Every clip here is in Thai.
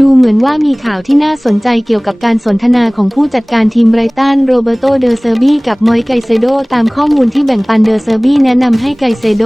ดูเหมือนว่ามีข่าวที่น่าสนใจเกี่ยวกับการสนทนาของผู้จัดการทีมไบรตันโรเบโตเดอเซอร์บีกับมอยไกเซโดตามข้อมูลที่แบ่งปันเดอเซอร์บีแนะนำให้ไกเซโด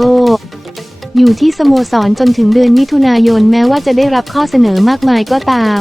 อยู่ที่สโมสรจนถึงเดือนมิถุนายนแม้ว่าจะได้รับข้อเสนอมากมายก็ตาม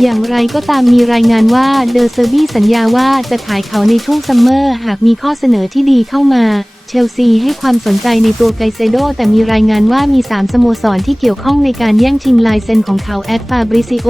อย่างไรก็ตามมีรายงานว่าเดอเซอร์บีสัญญาว่าจะขายเขาในช่วงซัมเมอร์หากมีข้อเสนอที่ดีเข้ามา เชลซีให้ความสนใจในตัวไกเซโด แต่มีรายงานว่ามี 3 สโมสรที่เกี่ยวข้องในการแย่งชิงลายเซ็นของเขาแอดฟาบริซิโอ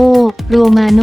โรมาโน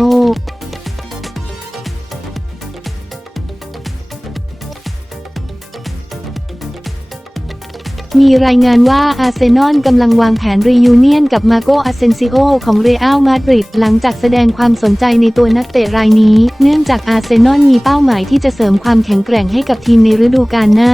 มีรายงานว่าอาร์เซนอลกำลังวางแผนรียูเนียนกับมาโกอาเซนซิโอของเรอัลมาดริดหลังจากแสดงความสนใจในตัวนักเตะรายนี้ เนื่องจากอาร์เซนอลมีเป้าหมายที่จะเสริมความแข็งแกร่งให้กับทีมในฤดูกาลหน้า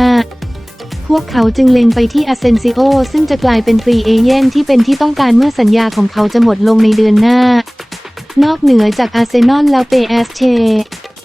พวกเขาจึงเล็งไปที่อาเซนซิโอซึ่งจะกลายเป็นฟรีเอเย่นที่เป็นที่ต้องการเมื่อสัญญาของเขาจะหมดลงในเดือนหน้า นอกเหนือจากอาร์เซนอลแล้วเปเอสเช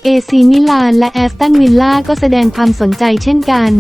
เอซีมิลานและแอสตันวิลล่าก็แสดงความสนใจเช่นกัน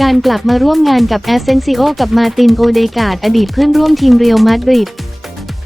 การกลับมาร่วมงานกับแอสเซนซิโอกับมาตินโอเดกาดอดีตเพื่อนร่วมทีมเรียลมาดริด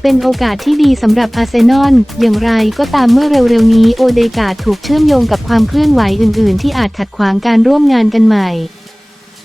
เป็นโอกาสที่ดีสำหรับอาร์เซนอลอย่างไรก็ตามเมื่อเร็วๆนี้โอเดกาดถูกเชื่อมโยงกับความเคลื่อนไหวอื่นๆ ที่อาจขัดขวางการร่วมงานกันใหม่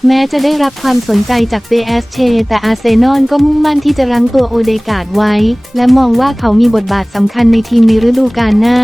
แม้จะได้รับความสนใจจากเปเอสเช แต่อาร์เซนอลก็มุ่งมั่นที่จะรั้งตัวโอเดกาดไว้ และมองว่าเขามีบทบาทสำคัญในทีมในฤดูกาลหน้า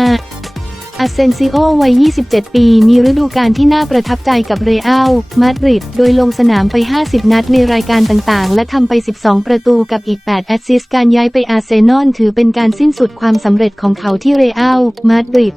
อาเซนซิโอวัย 27 ปี มีฤดูกาลที่น่าประทับใจกับเรอัล มาดริด โดยลงสนามไป 50 นัดในรายการต่างๆ และทำไป 12 ประตูกับอีก 8 แอสซิสต์ การย้ายไปอาร์เซนอลถือเป็นการสิ้นสุดความสำเร็จของเขาที่เรอัล มาดริด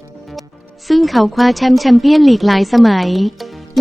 ซึ่งเขาคว้าแชมป์แชมเปี้ยนลีกหลายสมัย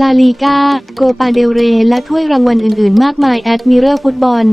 ลาลีกาโกปาเดลเร และถ้วยรางวัลอื่นๆ มากมายแอดมิเรอร์ฟุตบอล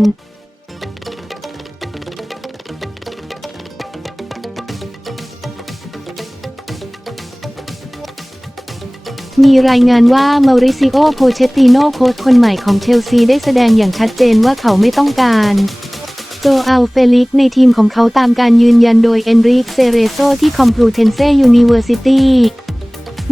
มีรายงานว่ามาริซิโอ โพเชตติโนโค้ชคนใหม่ของเชลซีได้แสดงอย่างชัดเจนว่าเขาไม่ต้องการ โจอัลเฟลิกในทีมของเขาตามการยืนยันโดยเอนริกเซเรโซที่คอมพลูเทนเซยูนิเวอร์ซิตี้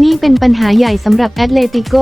นี่เป็นปัญหาใหญ่สำหรับแอตเลติโก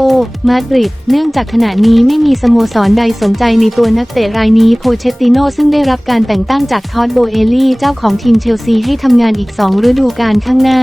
มาดริด เนื่องจากขณะนี้ไม่มีสโมสรใดสนใจในตัวนักเตะรายนี้โพเชตติโนซึ่งได้รับการแต่งตั้งจากทอดโบเอลี่เจ้าของทีมเชลซีให้ทำงานอีก 2 ฤดูกาลข้างหน้า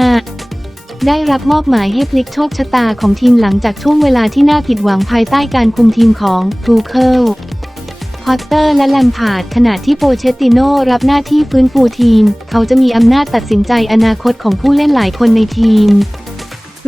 ได้รับมอบหมายให้พลิกโชคชะตาของทีมหลังจากช่วงเวลาที่น่าผิดหวังภายใต้การคุมทีมของทูเคิล พอตเตอร์และแลมพาร์ดขณะที่โปเชตติโนรับหน้าที่ฟื้นฟูทีม เขาจะมีอำนาจตัดสินใจอนาคตของผู้เล่นหลายคนในทีม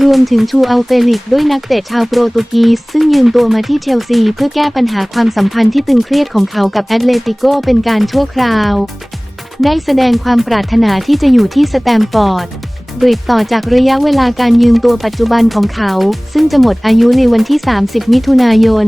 รวมถึงชูอัลเฟลิกด้วยนักเตะชาวโปรตุกีสซึ่งยืมตัวมาที่เชลซีเพื่อแก้ปัญหาความสัมพันธ์ที่ตึงเครียดของเขากับแอตเลติโกเป็นการชั่วคราว ได้แสดงความปรารถนาที่จะอยู่ที่สแตมฟอร์ดบริดต่อจากระยะเวลาการยืมตัวปัจจุบันของเขา ซึ่งจะหมดอายุในวันที่ 30 มิถุนายน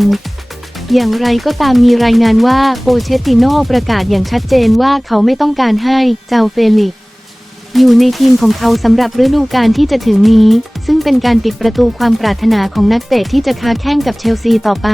อย่างไรก็ตามมีรายงานว่าโปเชตติโนประกาศอย่างชัดเจนว่าเขาไม่ต้องการให้เจ้าเฟลิก อยู่ในทีมของเขาสำหรับฤดูกาลที่จะถึงนี้ ซึ่งเป็นการปิดประตูความปรารถนาของนักเตะที่จะค้าแข่งกับเชลซีต่อไป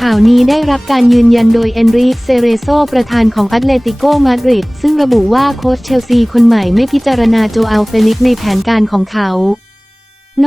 ข่าวนี้ได้รับการยืนยันโดยเอนริกเซเรโซประธานของอตเลติโกมาดริดซึ่งระบุว่าโค้ชเชลซีคนใหม่ไม่พิจารณาโจอัลเฟลิกในแผนการของเขา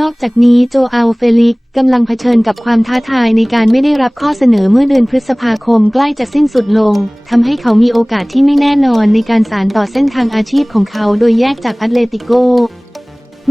นอกจากนี้โจอัลเฟลิกกำลังเผชิญกับความท้าทายในการไม่ได้รับข้อเสนอเมื่อเดือนพฤษภาคมใกล้จะสิ้นสุดลงทำให้เขามีโอกาสที่ไม่แน่นอนในการสานต่อเส้นทางอาชีพของเขาโดยแยกจากแอตเลติโก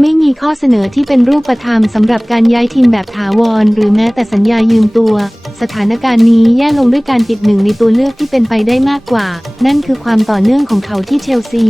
ไม่มีข้อเสนอที่เป็นรูปธรรมสำหรับการย้ายทีมแบบถาวร หรือแม้แต่สัญญายืมตัว สถานการณ์นี้แย่ลงด้วยการติดหนึ่งในตัวเลือกที่เป็นไปได้มากกว่า นั่นคือความต่อเนื่องของเขาที่เชลซี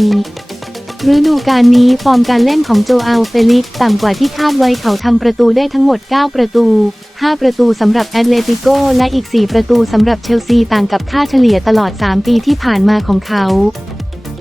ฤดูกาลนี้ฟอร์มการเล่นของโจอัลเฟลิกต่ำกว่าที่คาดไว้เขาทำประตูได้ทั้งหมด 9 ประตู 5 ประตูสำหรับแอตเลติโกและอีก 4 ประตูสำหรับเชลซีต่างกับค่าเฉลี่ยตลอด 3 ปีที่ผ่านมาของเขา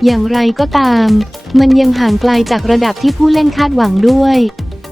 อย่างไรก็ตาม มันยังห่างไกลจากระดับที่ผู้เล่นคาดหวังด้วย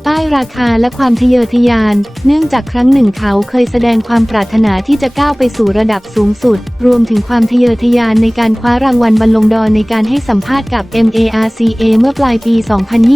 ป้ายราคาและความทะเยอทะยาน เนื่องจากครั้งหนึ่งเขาเคยแสดงความปรารถนาที่จะก้าวไปสู่ระดับสูงสุด รวมถึงความทะเยอทะยานในการคว้ารางวัลบอลลงดอร์ในการให้สัมภาษณ์กับ MARCA เมื่อปลายปี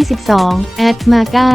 2022 แอดมา a า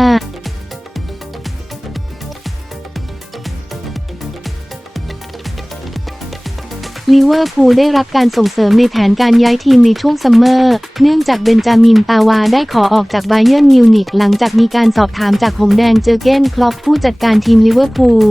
ลิเวอร์พูลได้รับการส่งเสริมในแผนการย้ายทีมในช่วงซัมเมอร์ เนื่องจากเบนจามินปาวาได้ขอออกจากไบเย r ร์นมิวนิกหลังจากมีการสอบถามจากหงแดงเจอเกนคล็อปผู้จัดการทีมลิเวอร์พูล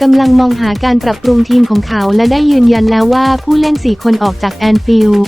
กำลังมองหาการปรับปรุงทีมของเขาและได้ยืนยันแล้วว่าผู้เล่น 4 คนออกจากแอนฟิลด์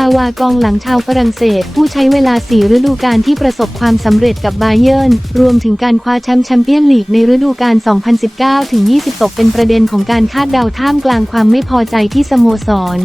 ปาวากองหลังชาวฝรั่งเศส ผู้ใช้เวลา 4 ฤดูกาลที่ประสบความสำเร็จกับบาเยิร์นรวมถึงการคว้าแชมป์แชมเปี้ยนลีกในฤดูกาล 2019-20 ตกเป็นประเด็นของการคาดเดาท่ามกลางความไม่พอใจที่สโมสร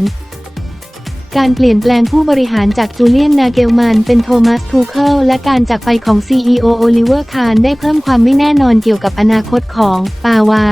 การเปลี่ยนแปลงผู้บริหารจากจูเลียนนาเกลมันเป็นโทมัสทูเคิลและการจากไปของ CEO โอลิเวอร์คาร์ได้เพิ่มความไม่แน่นอนเกี่ยวกับอนาคตของปาวา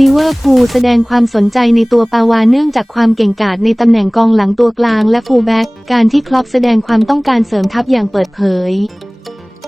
ลิเวอร์พูลแสดงความสนใจในตัวปาวาเนื่องจากความเก่งกาจในตำแหน่งกองหลังตัวกลางและฟูลแบ็กการที่คลอปแสดงความต้องการเสริมทัพอย่างเปิดเผย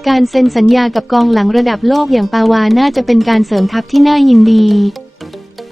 การเซ็นสัญญากับกองหลังระดับโลกอย่างปาวาน่าจะเป็นการเสริมทัพที่น่ายินดี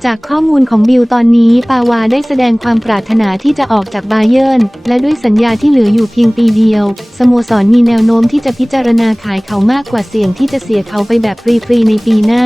จากข้อมูลของบิลตอนนี้ปาวาได้แสดงความปรารถนาที่จะออกจากบาเยิร์นและด้วยสัญญาที่เหลืออยู่เพียงปีเดียว สโมสรมีแนวโน้มที่จะพิจารณาขายเขามากกว่าเสี่ยงที่จะเสียเขาไปแบบฟรีๆในปีหน้า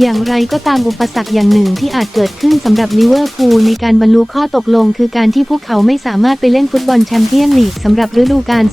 อย่างไรก็ตามอุปสรรคอย่างหนึ่งที่อาจเกิดขึ้นสำหรับลิเวอร์พูลในการบรรลุข้อตกลง คือการที่พวกเขาไม่สามารถไปเล่นฟุตบอลแชมเปี้ยนลีกสำหรับฤดูกาล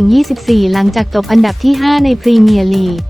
2023-24 หลังจากจบอันดับที่ 5 ในพรีเมียร์ลีก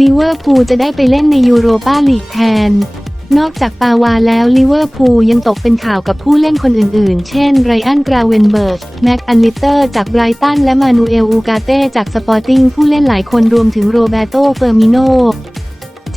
ลิเวอร์พูลจะได้ไปเล่นในยูโรปาลีกแทน นอกจากปาวาแล้วลิเวอร์พูลยังตกเป็นข่าวกับผู้เล่นคนอื่นๆ เช่นไรอันกราเวนเบิร์ก แม็กอันลิเตอร์จากไบรตันและมานูเอลอูกาเต้จากสปอร์ติ้งผู้เล่นหลายคนรวมถึงโรเบโตเฟอร์มิโน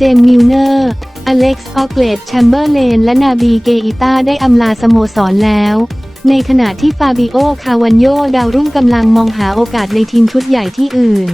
เจมส์มิลเนอร์ อเล็กซ์ ออเกรดแชมเบอร์เลน และนาบีเกอิต้าได้อำลาสโมสรแล้ว ในขณะที่ฟาบิโอ คาวันโย ดาวรุ่งกำลังมองหาโอกาสในทีมชุดใหญ่ที่อื่น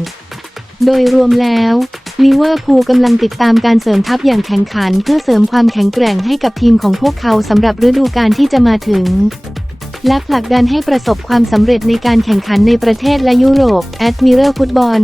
โดยรวมแล้วลิเวอร์พูลกำลังติดตามการเสริมทัพอย่างแข่งขัน เพื่อเสริมความแข็งแกร่งให้กับทีมของพวกเขาสำหรับฤดูกาลที่จะมาถึง และผลักดันให้ประสบความสำเร็จในการแข่งขันในประเทศและยุโรปแอดมิเรลฟุตบอล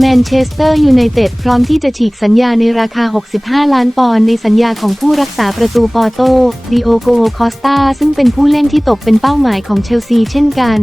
แมนเชสเตอร์ยูไนเต็ดพร้อมที่จะฉีกสัญญาในราคา 65 ล้านปอนด์ในสัญญาของผู้รักษาประตูปอร์โตดิโอโกคอสตาซึ่งเป็นผู้เล่นที่ตกเป็นเป้าหมายของเชลซีเช่นกัน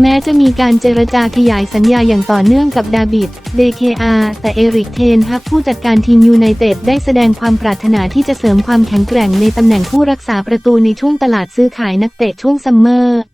แม้จะมีการเจรจาขยายสัญญาอย่างต่อเนื่องกับดาบิดเดเคอาแต่เอริกเทนฮักผู้จัดการทีมยูไนเต็ดได้แสดงความปรารถนาที่จะเสริมความแข็งแกร่งในตำแหน่งผู้รักษาประตูในช่วงตลาดซื้อขายนักเตะช่วงซัมเมอร์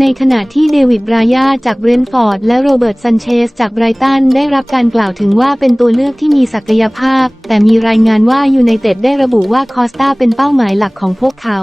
ในขณะที่เดวิดบรายาจากเบรนฟอร์ดและโรเบิร์ตซันเชสจากไบรตันได้รับการกล่าวถึงว่าเป็นตัวเลือกที่มีศักยภาพ แต่มีรายงานว่ายูไนเต็ดได้ระบุว่าคอสตาเป็นเป้าหมายหลักของพวกเขา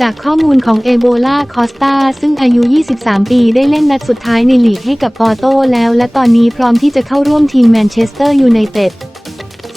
จากข้อมูลของเอโบลาคอสตาซึ่งอายุ 23 ปีได้เล่นนัดสุดท้ายในลีกให้กับปอร์โตแล้ว และตอนนี้พร้อมที่จะเข้าร่วมทีมแมนเชสเตอร์ยูไนเต็ด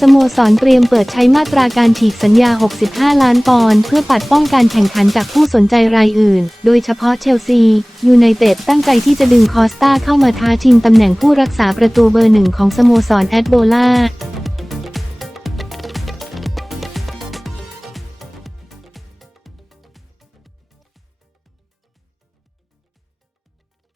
สโมสรเตรียมเปิดใช้มาตราการฉีกสัญญา 65 ล้านปอนด์เพื่อปัดป้องการแข่งขันจากผู้สนใจรายอื่น โดยเฉพาะเชลซี ยูไนเต็ดตั้งใจที่จะดึงคอสตาเข้ามาท้าชิงตำแหน่งผู้รักษาประตูเบอร์หนึ่งของสโมสรแอดโบลา